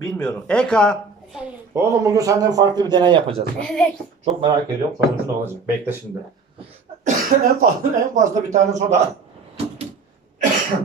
Bilmiyorum. Eka. De. Oğlum bugün senden farklı bir deney yapacağız. Evet. Çok merak ediyorum sonucu ne olacak. Bekle şimdi. en fazla en fazla bir tane soda.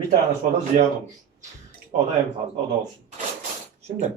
bir tane soda ziyan olur. O da en fazla. O da olsun. Şimdi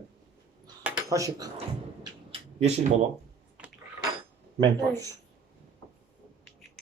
kaşık, yeşil balon, mentos.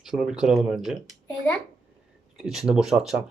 Şunu bir kıralım önce. Neden? İçinde boşaltacağım.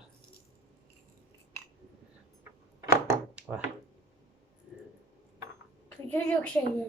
Heh. Küçücük şeyler.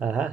Aha.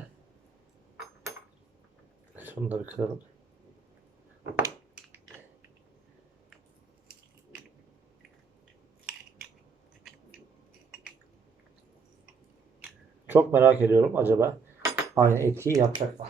Şunu da bir kıralım. Çok merak ediyorum acaba aynı etkiyi yapacak mı?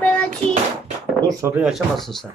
Ben açayım. Dur sodayı açamazsın sen.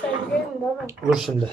Söylerim baba. Dur şimdi.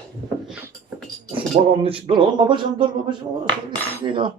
Şu balonun içi. Dur oğlum babacığım dur babacığım. O senin için değil o.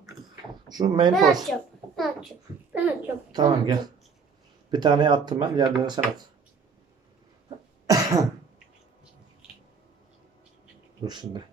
Şu Ben mentos. açacağım. Ben açacağım. Ben açacağım. Tamam gel. Bir tane attım ben. Diğerlerini sen at. Dur şimdi.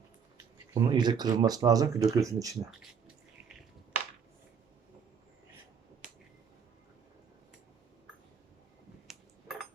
Bunun iyice kırılması lazım ki dökülsün içine.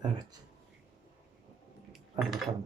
Evet. Hadi bakalım.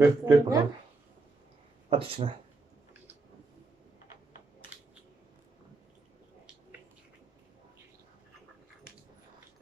Dök, dök bakalım. At içine.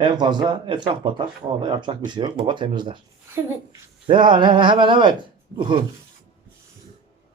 En fazla etraf batar. Orada yapacak bir şey yok. Baba temizler. Evet. Ya ne, hemen evet.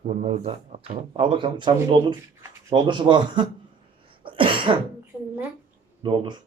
Bunları da atalım. Al bakalım sen bir doldur. Doldur şu ben. doldur.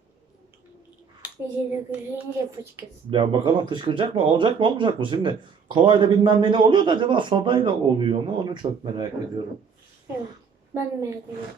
Ya bakalım fışkıracak mı? Olacak mı? Olmayacak mı? Şimdi kovayla bilmem ne ne oluyor da acaba sodayla oluyor mu? Onu çok merak ediyorum. Evet. Ben de merak ediyorum.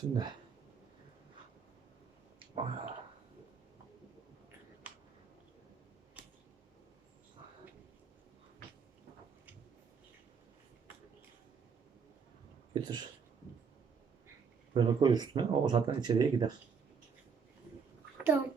Şimdi. Getir. Böyle koy üstüne. O zaten içeriye gider. Tamam.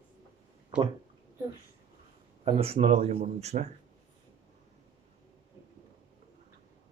Koy. Dur. Ben de şunları alayım bunun içine.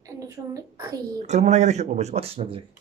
En sonunda kıyayım. Kırmana gerek yok babacığım. At içine direkt.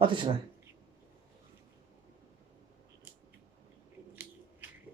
At içine.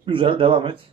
Güzel. Devam et.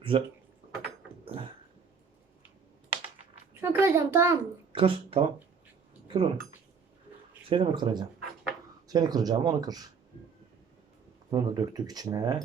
Güzel. Şunu kıracağım tamam mı? Kır. Tamam. Kır onu. Seni mi kıracağım? Seni kıracağım. Onu kır. Bunu da döktük içine.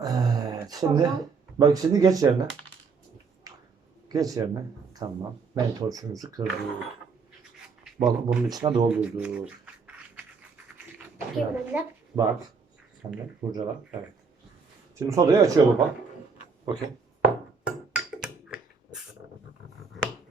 Evet. Şimdi Tamam. bak şimdi geç yerine. Geç yerine. Tamam. Mentolçumuzu kırdık. Bunun içine doldurduk. Benimle. Bak. Sen de kurcala. Evet. Şimdi sodayı açıyor baba. Okey.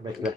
Bekle.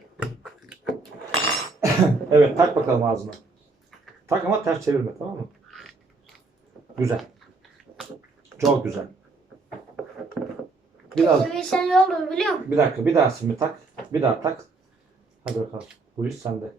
evet tak bakalım ağzına. Tak ama ters çevirme tamam mı? Güzel. Çok güzel. Biraz Çevirsen ne olur biliyor musun? bir dakika bir daha şimdi tak. Bir daha tak. Hadi bakalım. Bu iş sende.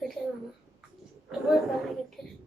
Getir bana. Dur bana getir.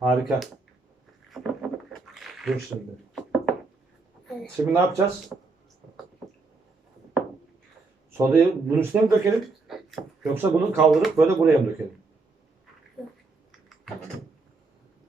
Harika. Dur şimdi. Şimdi ne yapacağız? Sodayı bunun üstüne mi dökelim? Yoksa bunu kaldırıp böyle buraya mı dökelim?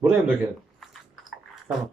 Buraya mı dökelim? Tamam.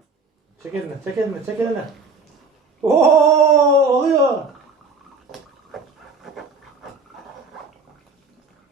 Çek elini, çek elini, çek elini. Oo, oluyor.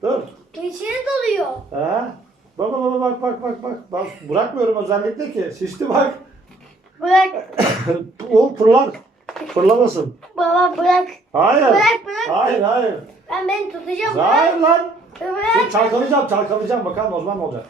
Dur. Geçine doluyor. Ha? Bak bak bak bak bak bak bak. Bak bırakmıyorum özellikle ki. Şişti bak. Bırak. o fırlar. Fırlamasın. Baba bırak. Hayır. Bırak bırak. Hayır hayır. Ben beni tutacağım. Hayır lan. Bırak. Çalkalayacağım çalkalayacağım. Bakalım o zaman ne olacak.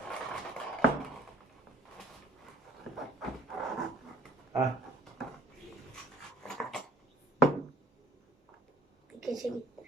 Heh. Geçe gitti.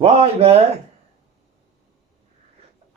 Vay be.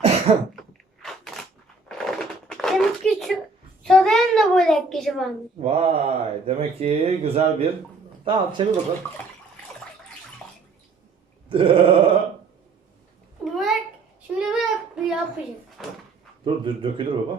Demek ki şu sodanın da Vay. Demek ki güzel bir. Tamam çevir bakalım. Bırak. Şimdi bırak bir yapacağım. dur dur dökülür baba.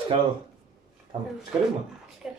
Çıkaralım. Tamam. Çıkarayım mı? çıkar.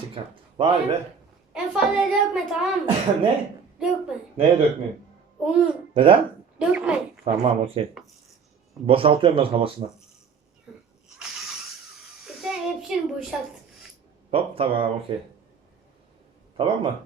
Dikkat. Vay be. En fazla dökme tamam mı? ne? dökme. Neye dökmeyeyim? Onu Neden? dökme. Tamam okey. Boşaltıyorum ben havasını. Hepsini boşalt. Hop tamam okey. Tamam mı?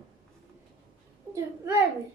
Dur, ver bir.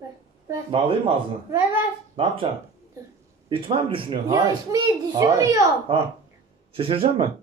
Ver, ver, Bağlayayım mı ağzını? ver, ver. Ne yapacaksın? İçme mi düşünüyorsun? Ya Hayır. içmeyi Hayır. düşünmüyor. Ha. Şaşıracak mı?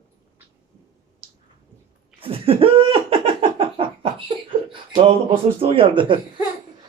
ne oldu? Basınçta mı geldi?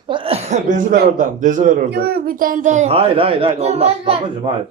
Bezi ver oradan. Bezi ver oradan. Dur bir tane daha yap. Hayır hayır hayır Tamam, olmaz. ver. Babacım hayır.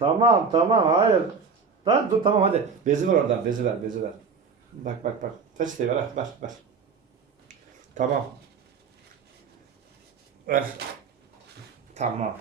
Tamam tamam hayır. Lan dur tamam hadi. Bezi ver oradan. Bezi ver bezi ver. Bak bak bak. Peçeteyi ver ver ver. ver. Tamam. Ver. Tamam.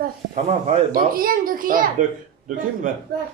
Ver. Tamam hayır. Bağ... Dökeceğim dökeceğim. Ha, dök. Dökeyim mi ben? Ver.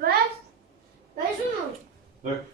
Ver. Ver şunu. Dök.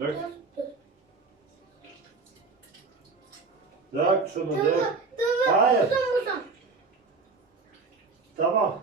Dök. Dök şunu Dur, dur, dök. dur. Hayır. Uzun uzun. Tamam.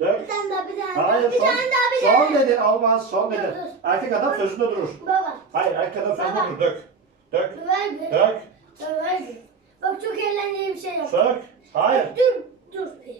Dök. Bir tane daha, bir tane daha. Hayır Bir son, tane daha, bir son tane dedin olmaz son Dur, dedin. dur. Erkek adam sözünde durur. Baba. Hayır erkek adam sözünde Baba. durur. Dök. Dök. Ver bir. Dök. Dur, ver bir. Bak çok eğlenceli bir şey yap. Sök. Hayır. Dur, dur bir.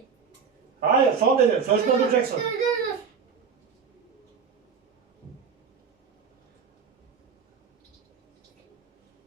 Hayır son dedin. Sözünde duracaksın. Dur, dur, dur.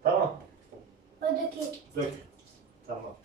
Tamam. Bak dökeyim. Dök. Tamam.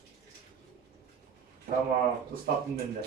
Tamam. Islattın beni de.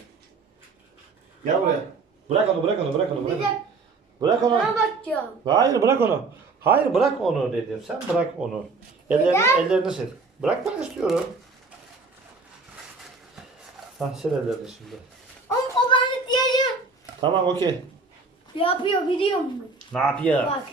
Gel buraya. Bırak onu bırak onu bırak onu bırak onu. Bırak onu. bana bakacağım. Hayır bırak onu. Hayır bırak onu dedim. Sen bırak onu. Ellerini, Neden? ellerini sil. Bırakmak istiyorum. Hah sil ellerini şimdi. Ama o bana diyeceğim. Tamam okey. Yapıyor biliyor musun? Ne yapıyor? Bak.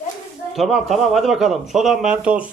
Ben de böyle- Tamam tamam hadi bakalım. Soda mentos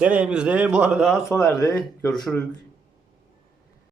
deneyimizde bu arada sona erdi. Görüşürüz.